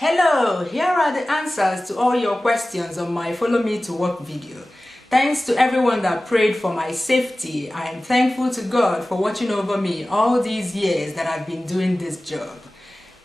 Hello, here are the answers to all your questions on my Follow Me to Work video. Thanks to everyone that prayed for my safety. I am thankful to God for watching over me all these years that I've been doing this job.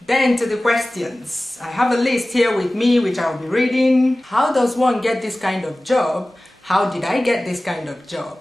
Then to the questions. I have a list here with me which I'll be reading. How does one get this kind of job? How did I get this kind of job?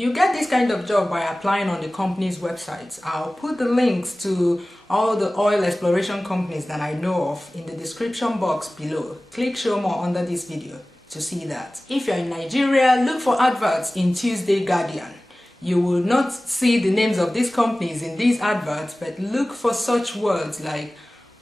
You get this kind of job by applying on the company's websites. I'll put the links to all the oil exploration companies that I know of in the description box below. Click show more under this video to see that. If you're in Nigeria, look for adverts in Tuesday Guardian. You will not see the names of these companies in these adverts, but look for such words like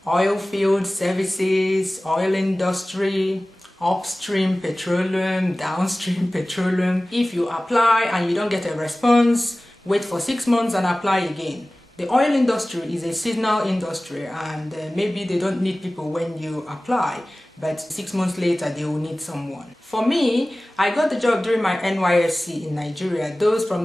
oil field services, oil industry, upstream petroleum, downstream petroleum. If you apply and you don't get a response, wait for six months and apply again. The oil industry is a seasonal industry and uh, maybe they don't need people when you apply, but six months later they will need someone. For me, I got the job during my NYSC in Nigeria. Those from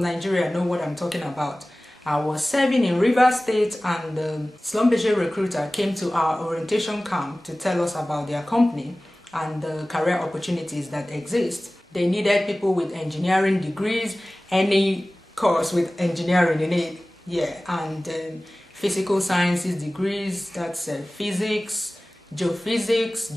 Nigeria know what I'm talking about. I was serving in River State and the Schlumberger recruiter came to our orientation camp to tell us about their company and the career opportunities that exist. They needed people with engineering degrees, any course with engineering in it, yeah, and um, physical sciences degrees, that's uh, physics, geophysics,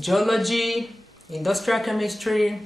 geology, industrial chemistry.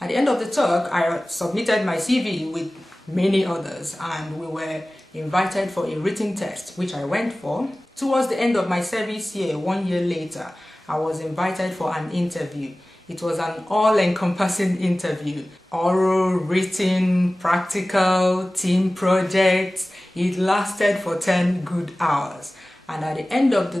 At the end of the talk, I submitted my CV with many others and we were invited for a written test, which I went for. Towards the end of my service year, one year later, I was invited for an interview. It was an all-encompassing interview. Oral, written, practical, team projects. It lasted for 10 good hours. And at the end of the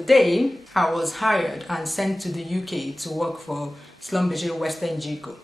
day, I was hired and sent to the UK to work for Schlumberger WesternGeco.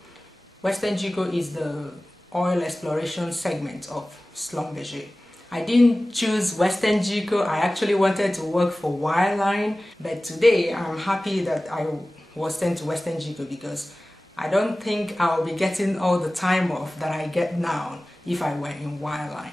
Western GECO is the oil exploration segment of Schlumberger. I didn't choose WesternGeco. I actually wanted to work for Wireline, but today I'm happy that I was sent to WesternGeco because I don't think I'll be getting all the time off that I get now if I were in Wireline.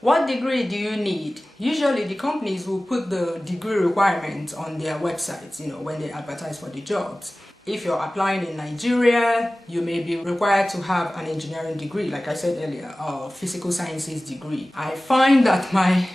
What degree do you need? Usually the companies will put the degree requirements on their websites, you know, when they advertise for the jobs. If you're applying in Nigeria, you may be required to have an engineering degree, like I said earlier, or physical sciences degree. I find that my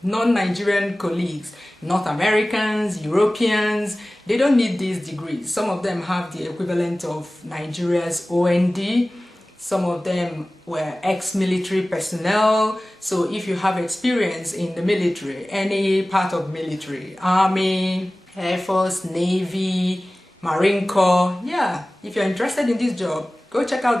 non-Nigerian colleagues, North Americans, Europeans, they don't need these degrees. Some of them have the equivalent of Nigeria's OND. Some of them were ex-military personnel. So if you have experience in the military, any part of military, army, air force, navy, Marine Corps. Yeah, if you're interested in this job, go check out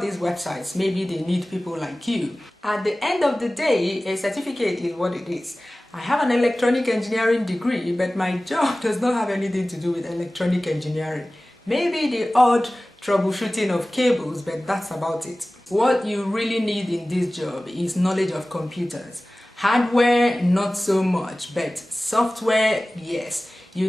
these websites. Maybe they need people like you. At the end of the day, a certificate is what it is. I have an electronic engineering degree, but my job does not have anything to do with electronic engineering. Maybe the odd troubleshooting of cables, but that's about it. What you really need in this job is knowledge of computers. Hardware, not so much, but software, yes you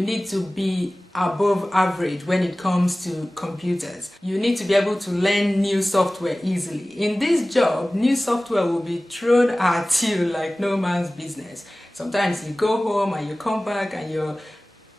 need to be above average when it comes to computers. You need to be able to learn new software easily. In this job, new software will be thrown at you like no man's business. Sometimes you go home and you come back and you're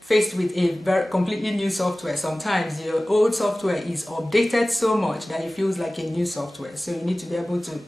faced with a very completely new software. Sometimes your old software is updated so much that it feels like a new software. So you need to be able to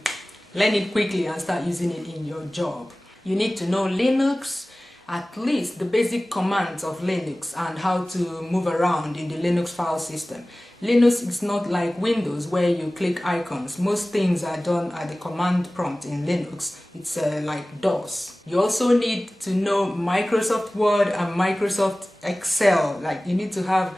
learn it quickly and start using it in your job. You need to know Linux, at least the basic commands of Linux and how to move around in the Linux file system. Linux is not like Windows where you click icons. Most things are done at the command prompt in Linux. It's uh, like DOS. You also need to know Microsoft Word and Microsoft Excel. Like you need to have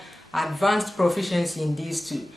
advanced proficiency in these two.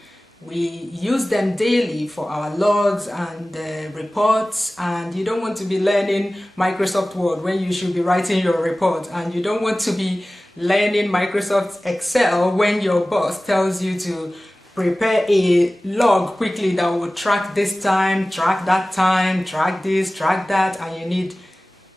We use them daily for our logs and uh, reports. And you don't want to be learning Microsoft Word when you should be writing your report. And you don't want to be learning Microsoft Excel when your boss tells you to prepare a log quickly that will track this time, track that time, track this, track that. And you need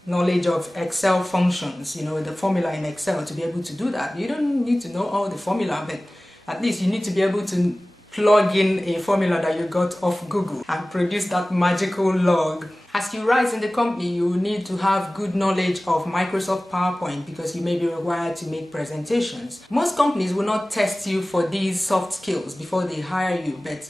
knowledge of Excel functions, you know, the formula in Excel to be able to do that. You don't need to know all the formula, but at least you need to be able to plug in a formula that you got off Google and produce that magical log. As you rise in the company, you need to have good knowledge of Microsoft PowerPoint because you may be required to make presentations. Most companies will not test you for these soft skills before they hire you, but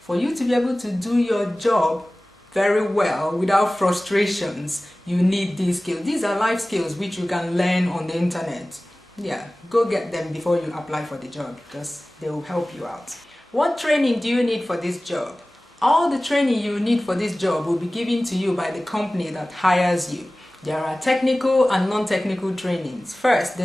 for you to be able to do your job very well without frustrations, you need these skills. These are life skills which you can learn on the internet. Yeah, go get them before you apply for the job because they will help you out. What training do you need for this job? All the training you need for this job will be given to you by the company that hires you. There are technical and non-technical trainings. First, the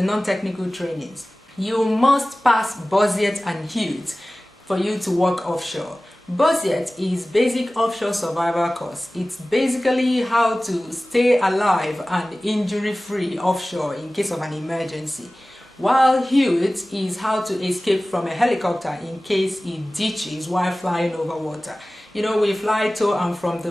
non-technical trainings. You must pass BOSIET and HUET for you to work offshore. BOSIET is basic offshore survival course. It's basically how to stay alive and injury-free offshore in case of an emergency while HUET is how to escape from a helicopter in case it ditches while flying over water. You know, we fly to and from the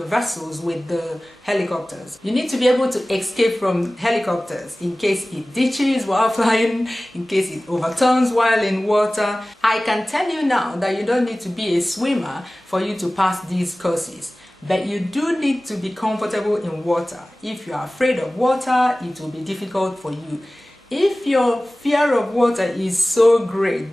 vessels with the helicopters. You need to be able to escape from helicopters in case it ditches while flying, in case it overturns while in water. I can tell you now that you don't need to be a swimmer for you to pass these courses. But you do need to be comfortable in water. If you are afraid of water, it will be difficult for you if your fear of water is so great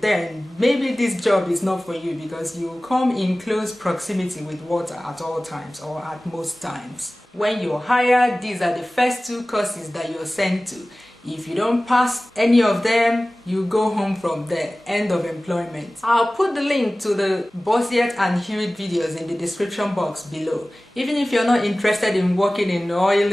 then maybe this job is not for you because you come in close proximity with water at all times or at most times. When you're hired these are the first two courses that you're sent to if you don't pass any of them, you go home from there. End of employment. I'll put the link to the BOSIET and HUET videos in the description box below. Even if you're not interested in working in the oil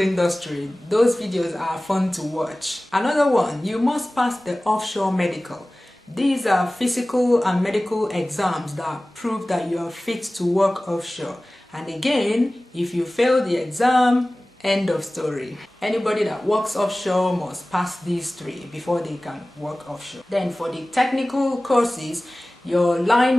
industry, those videos are fun to watch. Another one, you must pass the offshore medical. These are physical and medical exams that prove that you are fit to work offshore. And again, if you fail the exam, End of story. Anybody that works offshore must pass these three before they can work offshore. Then for the technical courses, your line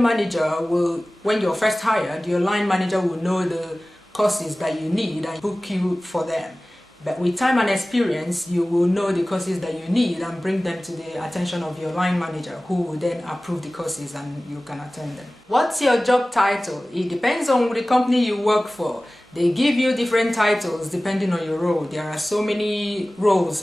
manager will, when you're first hired, your line manager will know the courses that you need and book you for them. But with time and experience, you will know the courses that you need and bring them to the attention of your line manager who will then approve the courses and you can attend them. What's your job title? It depends on the company you work for. They give you different titles depending on your role. There are so many roles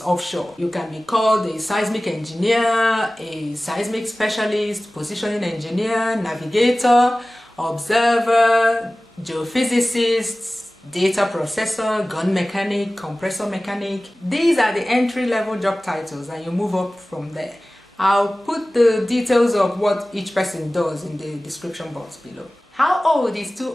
offshore. You can be called a seismic engineer, a seismic specialist, positioning engineer, navigator, observer, geophysicist, data processor, gun mechanic, compressor mechanic. These are the entry level job titles and you move up from there. I'll put the details of what each person does in the description box below. How old is too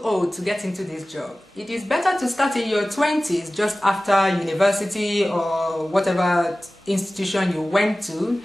old to get into this job? It is better to start in your 20s just after university or whatever institution you went to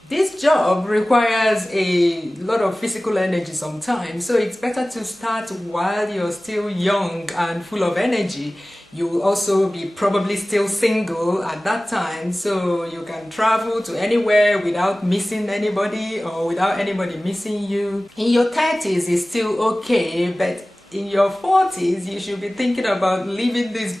this job requires a lot of physical energy sometimes, so it's better to start while you're still young and full of energy. You will also be probably still single at that time, so you can travel to anywhere without missing anybody or without anybody missing you. In your 30s, it's still okay, but in your 40s, you should be thinking about leaving this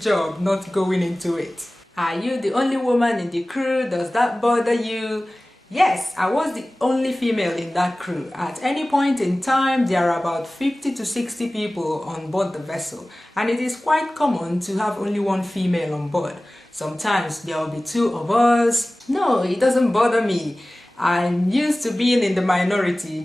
job, not going into it. Are you the only woman in the crew? Does that bother you? Yes, I was the only female in that crew. At any point in time, there are about 50 to 60 people on board the vessel, and it is quite common to have only one female on board. Sometimes there will be two of us. No, it doesn't bother me. I'm used to being in the minority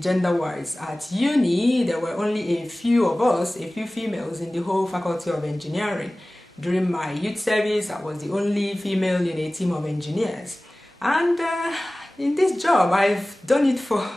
gender-wise. At uni, there were only a few of us, a few females in the whole Faculty of Engineering. During my youth service, I was the only female in a team of engineers. And uh, in this job, I've done it for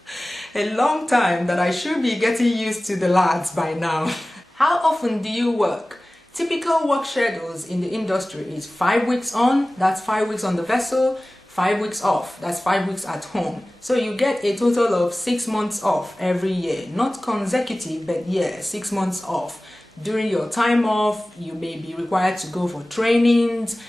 a long time that I should be getting used to the lads by now. How often do you work? Typical work schedules in the industry is five weeks on, that's five weeks on the vessel, five weeks off, that's five weeks at home. So you get a total of six months off every year. Not consecutive, but yeah, six months off. During your time off, you may be required to go for trainings,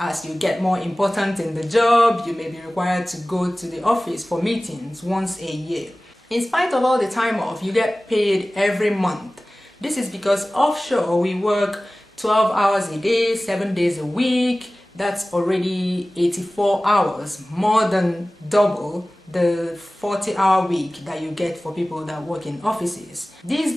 as you get more important in the job, you may be required to go to the office for meetings once a year. In spite of all the time off, you get paid every month. This is because offshore we work 12 hours a day, 7 days a week, that's already 84 hours, more than double the 40 hour week that you get for people that work in offices. These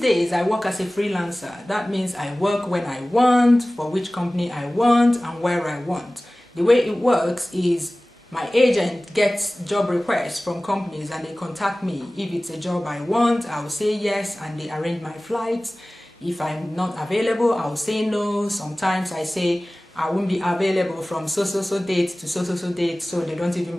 days I work as a freelancer. That means I work when I want, for which company I want, and where I want. The way it works is my agent gets job requests from companies and they contact me. If it's a job I want, I'll say yes and they arrange my flights. If I'm not available, I'll say no. Sometimes I say I won't be available from so so so date to so so so date, so they don't even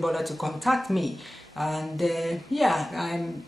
bother to contact me. And uh, yeah, I'm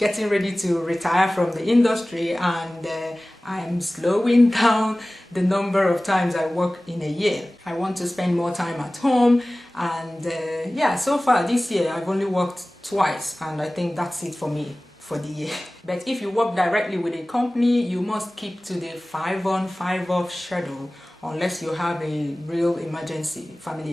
getting ready to retire from the industry and uh, I'm slowing down the number of times I work in a year. I want to spend more time at home and uh, yeah, so far this year I've only worked twice and I think that's it for me for the year. But if you work directly with a company, you must keep to the 5 on 5 off schedule unless you have a real emergency, family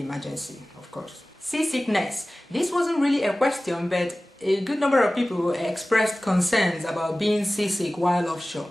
emergency, of course. Seasickness. This wasn't really a question, but a good number of people expressed concerns about being seasick while offshore.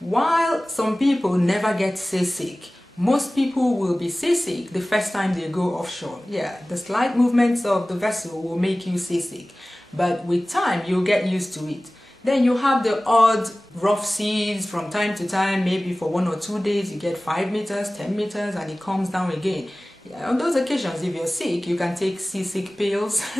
While some people never get seasick, most people will be seasick the first time they go offshore. Yeah, the slight movements of the vessel will make you seasick, but with time you'll get used to it. Then you have the odd rough seas from time to time, maybe for one or two days you get 5 meters, 10 meters and it comes down again. Yeah, on those occasions, if you're sick, you can take seasick pills.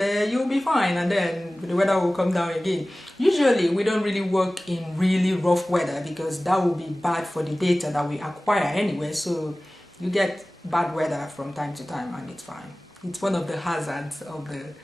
uh, you'll be fine and then the weather will come down again. Usually, we don't really work in really rough weather because that will be bad for the data that we acquire anyway. So you get bad weather from time to time and it's fine. It's one of the hazards of the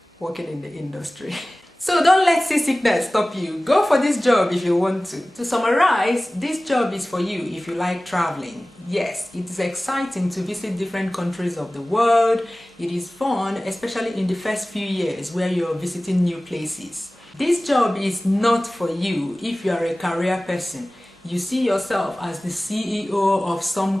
working in the industry. So don't let seasickness stop you. Go for this job if you want to. To summarize, this job is for you if you like traveling. Yes, it is exciting to visit different countries of the world. It is fun, especially in the first few years where you're visiting new places. This job is not for you if you are a career person. You see yourself as the CEO of some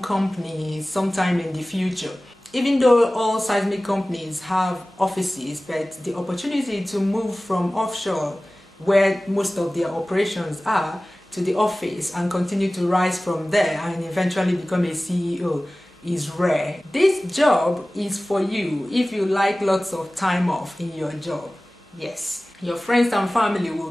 company sometime in the future even though all seismic companies have offices, but the opportunity to move from offshore, where most of their operations are, to the office and continue to rise from there and eventually become a CEO is rare. This job is for you if you like lots of time off in your job. Yes. Your friends and family will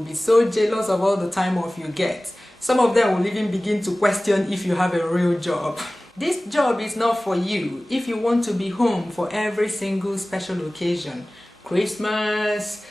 be so jealous of all the time off you get. Some of them will even begin to question if you have a real job. This job is not for you if you want to be home for every single special occasion. Christmas,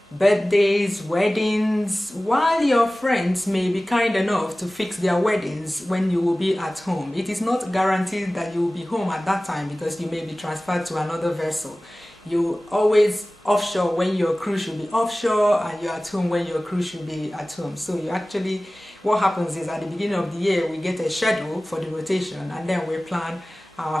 birthdays, weddings, while your friends may be kind enough to fix their weddings when you will be at home. It is not guaranteed that you will be home at that time because you may be transferred to another vessel. You always offshore when your crew should be offshore and you're at home when your crew should be at home. So you actually what happens is at the beginning of the year we get a schedule for the rotation and then we plan our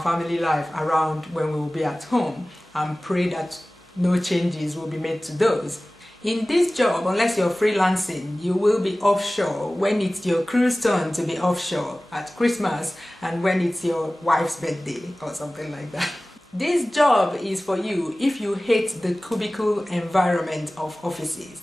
family life around when we will be at home and pray that no changes will be made to those. In this job, unless you're freelancing, you will be offshore when it's your crew's turn to be offshore at Christmas and when it's your wife's birthday or something like that. This job is for you if you hate the cubicle environment of offices.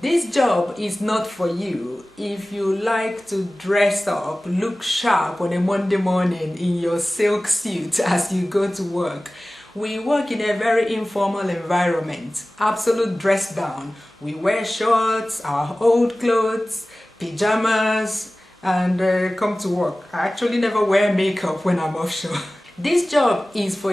This job is not for you if you like to dress up, look sharp on a Monday morning in your silk suit as you go to work. We work in a very informal environment, absolute dress down. We wear shorts, our old clothes, pajamas, and uh, come to work. I actually never wear makeup when I'm offshore. this job is for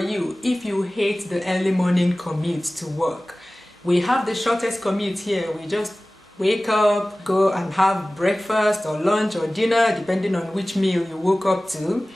you if you hate the early morning commute to work. We have the shortest commute here. We just wake up, go and have breakfast or lunch or dinner, depending on which meal you woke up to.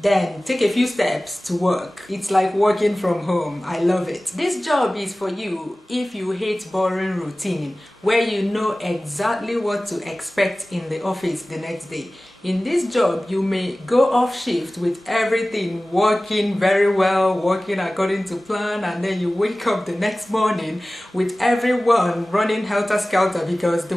Then take a few steps to work. It's like working from home. I love it. This job is for you if you hate boring routine, where you know exactly what to expect in the office the next day. In this job, you may go off shift with everything working very well, working according to plan, and then you wake up the next morning with everyone running helter skelter because the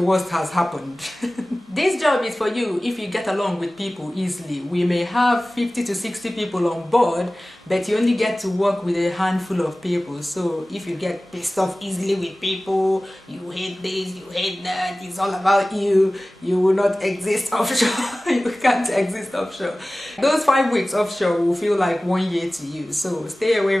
worst has happened. This job is for you if you get along with people easily. We may have 50 to 60 people on board, but you only get to work with a handful of people. So if you get pissed off easily with people, you hate this, you hate that, it's all about you, you will not exist offshore. you can't exist offshore. Those five weeks offshore will feel like one year to you. So stay away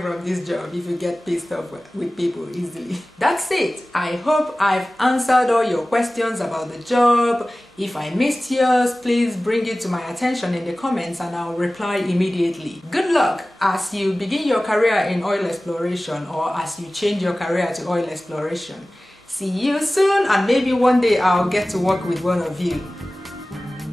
from this job if you get pissed off with people easily. That's it. I hope I've answered all your questions about the job if I missed yours, please bring it to my attention in the comments and I'll reply immediately. Good luck as you begin your career in oil exploration or as you change your career to oil exploration. See you soon and maybe one day I'll get to work with one of you.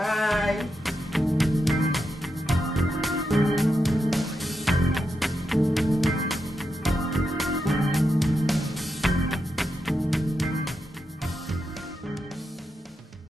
Bye.